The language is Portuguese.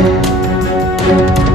Música